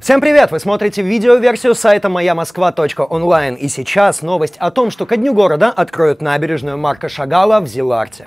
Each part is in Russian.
Всем привет! Вы смотрите видеоверсию сайта моя москва.онлайн и сейчас новость о том, что ко дню города откроют набережную Марка Шагала в Зиларте.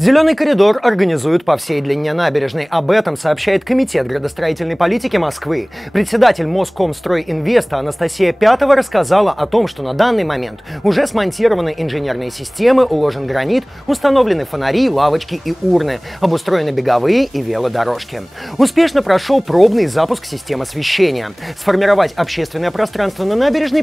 Зеленый коридор организуют по всей длине набережной. Об этом сообщает Комитет градостроительной политики Москвы. Председатель Москомстройинвеста Анастасия Пятова рассказала о том, что на данный момент уже смонтированы инженерные системы, уложен гранит, установлены фонари, лавочки и урны, обустроены беговые и велодорожки. Успешно прошел пробный запуск систем освещения. Сформировать общественное пространство на набережной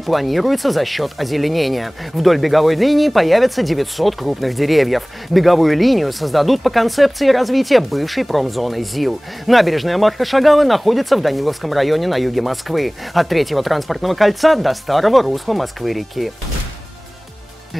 планируется за счет озеленения. Вдоль беговой линии появятся 900 крупных деревьев. Беговую линию линию создадут по концепции развития бывшей промзоны ЗИЛ. Набережная Марка Шагала находится в Даниловском районе на юге Москвы, от третьего транспортного кольца до старого русла Москвы-реки.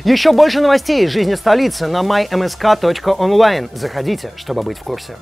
Еще больше новостей из жизни столицы на mymsk.online. Заходите, чтобы быть в курсе.